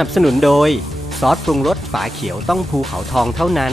สนับสนุนโดย ซอสปรุงรสฝาเขียวต้องภูเขาทองเท่านั้น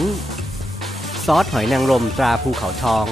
ซอสหอยนางรมตราภูเขาทอง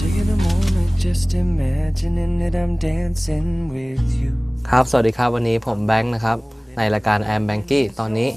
Taking a moment, just imagining that I'm dancing with you. ครับ สวัสดีครับ วันนี้ผมแบงค์นะครับ ในรายการ a m b a n k y ตอนนี้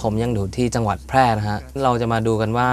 ผมยังอยู่ที่จังหวัดแพร่นะฮะ เราจะมาดูกันว่า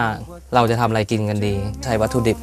เราจะทำอะไรกินกันดี ใช้วัตถุดิบ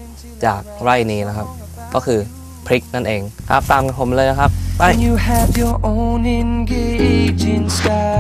จากไร่นี้นะครับ ก็คือพริกนั่นเองครับตามกับผมเลยนะครับไป And you have your own engaging style.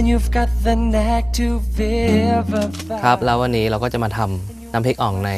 And you've got the knack to vivify. ครับแล้ววันนี้เราก็จะมาทำน้ำพริกอ่องใน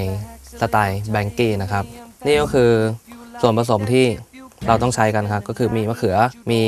สไตล์แบงกี้นะครับ นี่ก็คือส่วนผสมที่เราต้องใช้กันครับ ก็คือมีมะเขือมี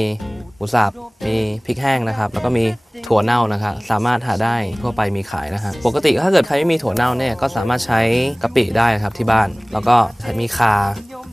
หมูสับมีพริกแห้งนะครับ แล้วก็มีถั่วเน่านะครับสามารถหาได้ทั่วไปมีขายนะฮะปกติถ้าเกิดใครไม่มีถั่วเน่าเนี่ยก็สามารถใช้กะปิได้ครับที่บ้าน แล้วก็มีคา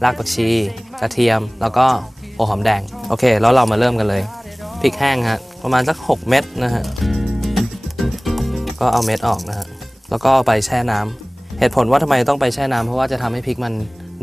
รากผักชี กระเทียม แล้วก็หัวหอมแดงโอเค แล้วเรามาเริ่มกันเลยพริกแห้งฮะ ประมาณสัก 6 เม็ดนะฮะ ก็เอาเม็ดออกนะฮะ แล้วก็เอาไปแช่น้ำเหตุผลว่าทำไมต้องไปแช่น้ำเพราะว่าจะทำให้พริกมัน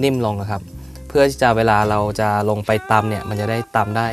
นิ่มลงนะครับ เพื่อที่จะเวลาเราจะลงไปตำเนี่ย มันจะได้ตำได้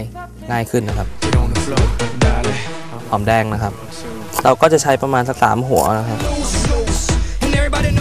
ง่ายขึ้นนะครับ หอมแดงนะครับ เราก็จะใช้ประมาณสักสามหัวนะครับ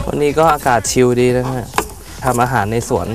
วันนี้ก็อากาศชิลดีนะฮะทำอาหารในสวน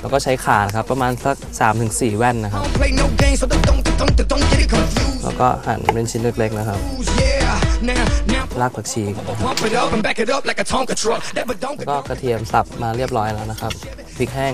แล้วก็ใช้ขานะครับประมาณสัก 3-4 แว่นนะครับ play no games, so don't, don't, don't, don't get it confused. แล้วก็หั่นเป็นชิ้นเล็กๆนะครับ Yeah, now, now, รากผักชีก่อนนะครับ pump it up and back it up like a Tonka truck. That but don't แล้วก็กระเทียมสับมาเรียบร้อยแล้วนะครับพริกแห้ง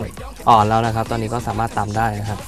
อ่อนแล้วนะครับ ตอนนี้ก็สามารถตำได้นะครับ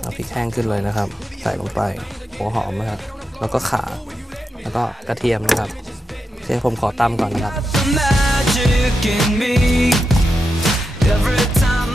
เอาพริกแห้งขึ้นเลยนะครับ ใส่ลงไปหัวหอมนะครับแล้วก็ขา แล้วก็กระเทียมนะครับโอเคผมขอตำก่อนนะครับ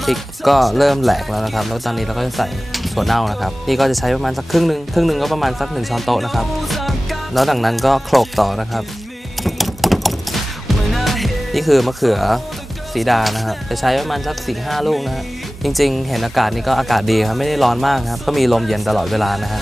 พริกก็เริ่มแหลกแล้วนะครับ แล้วตอนนี้เราก็จะใส่ถั่วเน่านะครับ นี่ก็จะใช้ประมาณสักครึ่งหนึ่งครึ่งหนึ่งก็ประมาณสักหนึ่งช้อนโต๊ะนะครับ แล้วดังนั้นก็โขลกต่อนะครับ นี่คือมะเขือสีดานะครับจะใช้ประมาณสักสี่ห้าลูกนะฮะจริง ๆ เห็นอากาศนี่ก็อากาศดีครับไม่ได้ร้อนมากครับก็มีลมเย็นตลอดเวลานะฮะ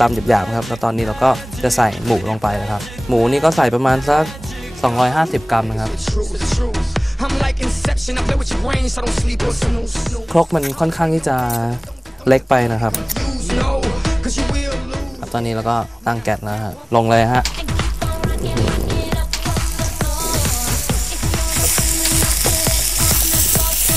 ตามหยาบๆครับแล้วตอนนี้เราก็จะใส่หมูลงไปนะครับ หมูนี่ก็ใส่ประมาณสัก 250 กรัมนะครับ ครกมันค่อนข้างที่จะเล็กไปนะครับ ครับตอนนี้เราก็ตั้งแก๊สแล้วฮะลงเลยฮะ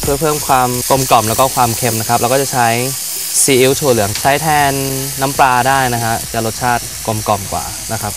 เพื่อเพิ่มความกลมกล่อมแล้วก็ความเค็มนะครับ เราก็จะใช้ซีอิ๊วถั่วเหลืองใช้แทนน้ำปลาได้นะฮะจะรสชาติกลมกล่อมกว่านะครับ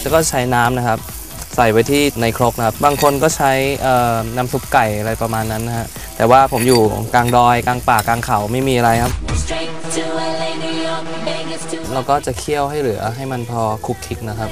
แล้วก็ใช้น้ำนะครับ ใส่ไว้ที่ในครกนะครับ บางคนก็ใช้น้ำซุปไก่อะไรประมาณนั้นนะฮะ แต่ว่าผมอยู่กลางดอยกลางป่ากลางเขาไม่มีอะไรครับ เราก็จะเคี่ยวให้เหลือให้มันพอคลุกคลิกนะครับ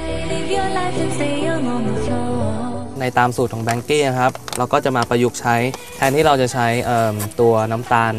ในตามสูตรของแบงกี้นะครับ เราก็จะมาประยุกต์ใช้แทนที่เราจะใช้ตัวน้ำตาล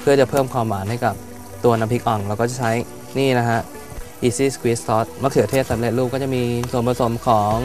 เพื่อจะเพิ่มความหวานให้กับตัวน้ำพริกอ่องเราก็จะใช้นี่นะฮะ easy squeeze sauce มะเขือเทศสำเร็จรูปก็จะมีส่วนผสมของ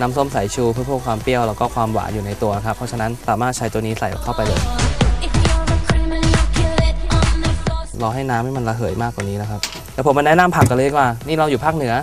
น้ำส้มสายชูเพื่อเพิ่มความเปรี้ยวแล้วก็ความหวานอยู่ในตัวครับ เพราะฉะนั้นสามารถใช้ตัวนี้ใส่เข้าไปเลยรอให้น้ำให้มันระเหยมากกว่านี้นะครับแต่ผมมาแนะนำผักกันเลยดีกว่า นี่เราอยู่ภาคเหนือ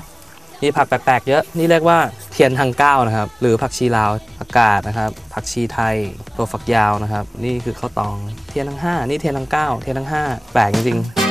มีผักแปลกๆเยอะ นี่เรียกว่าเทียนทางก้าวนะครับ หรือผักชีลาวผักกาดนะครับ ผักชีไทย ตัวฝักยาวนะครับ นี่คือข้าวตอง เทียนทั้งห้านี่เทียนทั้งเก้าเทียนทั้งห้าแปลกจริงๆ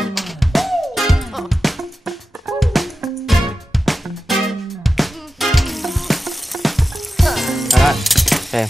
โอเค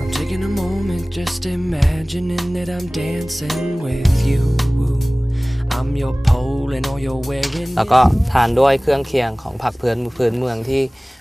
I'm taking a moment, just imagining that I'm dancing with you. I'm your pole and all you're wearing. แล้วก็ทานด้วยเครื่องเคียงของผักพื้นพื้นเมืองที่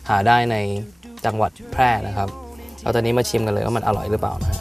หาได้ในจังหวัดแพร่นะครับเราตอนนี้มาชิมกันเลยว่ามันอร่อยหรือเปล่านะฮะ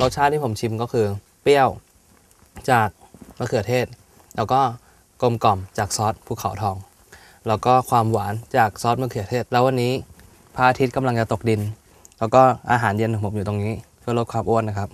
รสชาติที่ผมชิมก็คือ เปรี้ยวจากมะเขือเทศ แล้วก็ กลมกล่อมจากซอสภูเขาทอง แล้วก็ความหวานจากซอสมะเขือเทศ แล้ววันนี้พระอาทิตย์กำลังจะตกดิน แล้วก็อาหารเย็นของผมอยู่ตรงนี้ เพื่อลดความอ้วนนะครับ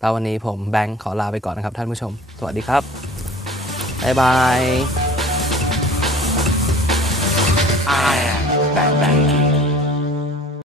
แล้ววันนี้ผมแบงค์ขอลาไปก่อนนะครับท่านผู้ชม สวัสดีครับ บ๊ายบาย I am Bang Bang.